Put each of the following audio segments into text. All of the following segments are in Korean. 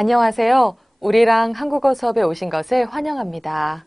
안녕하세요. 우리랑 한국어 수업에 오신 것을 환영합니다.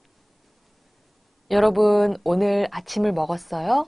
여러분, 오늘 아침을 먹었어요?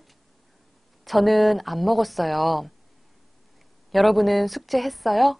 저는 안 먹었어요. 여러분은 숙제했어요?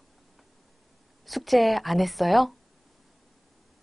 숙제 안 했어요?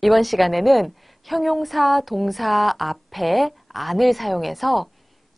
이번 시간에는 형용사, 동사 앞에 안을 사용해서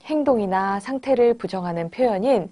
행동이나 상태를 부정하는 표현인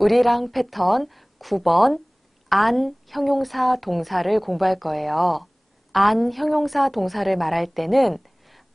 우리랑 패턴 9번 안 형용사 동사를 공부할 거예요. 안 형용사 동사를 말할 때는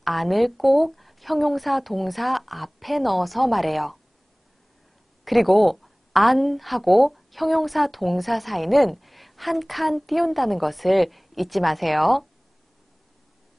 안을 꼭 형용사 동사 앞에 넣어서 말해요. 그리고 안 하고 형용사 동사 사이는 한 칸 띄운다는 것을 잊지 마세요.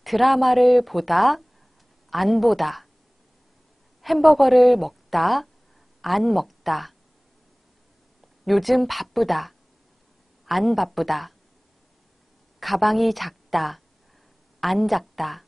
드라마를 보다, 안 보다. 햄버거를 먹다, 안 먹다. 요즘 바쁘다, 안 바쁘다. 가방이 작다, 안 작다.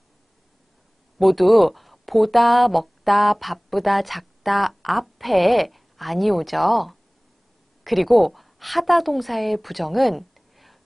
모두 보다, 먹다, 바쁘다, 작다 앞에 안이 오죠. 그리고 하다 동사의 부정은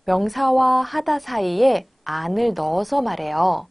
명사와 하다 사이에 안을 넣어서 말해요.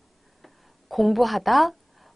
공부하다,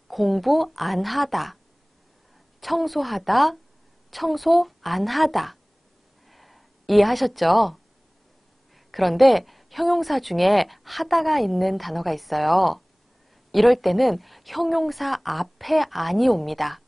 공부 안 하다. 청소하다, 청소 안 하다. 이해하셨죠? 그런데 형용사 중에 하다가 있는 단어가 있어요. 이럴 때는 형용사 앞에 안이 옵니다.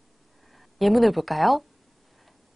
예문을 볼까요?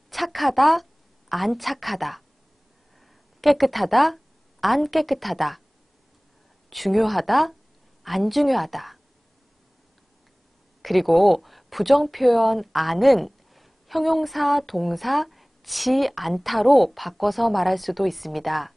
착하다, 안 착하다. 깨끗하다, 안 깨끗하다. 중요하다, 안 중요하다. 그리고 부정표현 안은 형용사, 동사, 지 않다로 바꿔서 말할 수도 있습니다.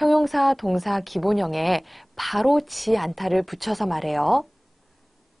형용사, 동사 기본형에 바로 지 않다를 붙여서 말해요.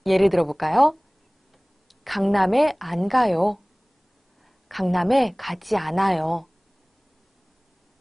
예를 들어 볼까요? 강남에 안 가요. 강남에 가지 않아요.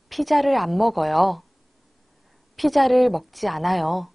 피자를 안 먹어요. 피자를 먹지 않아요.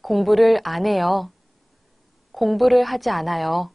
공부를 안 해요. 공부를 하지 않아요.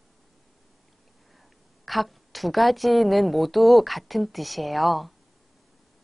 각 두 가지는 모두 같은 뜻이에요.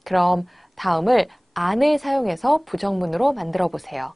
그럼 다음을 안을 사용해서 부정문으로 만들어 보세요.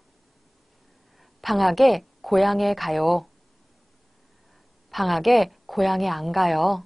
방학에 고향에 가요. 방학에 고향에 안 가요.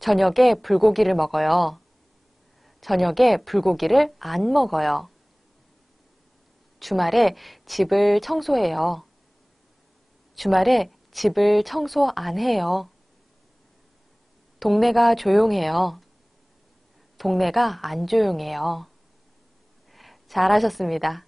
저녁에 불고기를 먹어요. 저녁에 불고기를 안 먹어요. 주말에 집을 청소해요. 주말에 집을 청소 안 해요. 동네가 조용해요. 동네가 안 조용해요. 잘하셨습니다.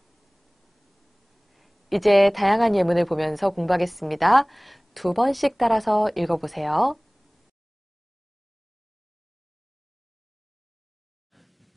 이제 다양한 예문을 보면서 공부하겠습니다. 두 번씩 따라서 읽어보세요.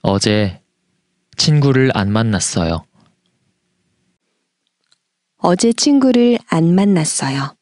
어제 친구를 안 만났어요. 어제 친구를 안 만났어요.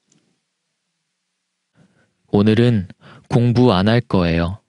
오늘은 공부 안 할 거예요.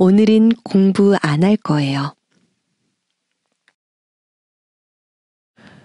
오늘은 공부 안 할 거예요.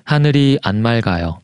하늘이 안 맑아요.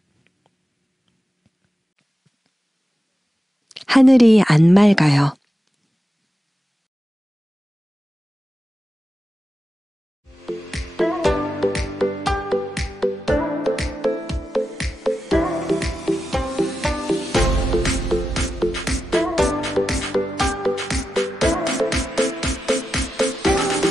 하늘이 안 맑아요.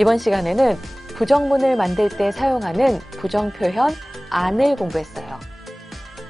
이번 시간에는 부정문을 만들 때 사용하는 부정표현 안을 공부했어요.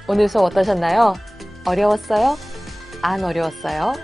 오늘 수업 어떠셨나요? 어려웠어요? 안 어려웠어요?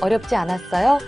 어렵지 않았어요?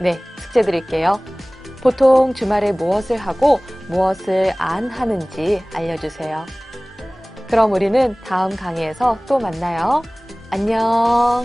네, 숙제 드릴게요. 보통 주말에 무엇을 하고 무엇을 안 하는지 알려주세요. 그럼 우리는 다음 강의에서 또 만나요. 안녕.